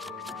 Oh,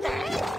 Woo!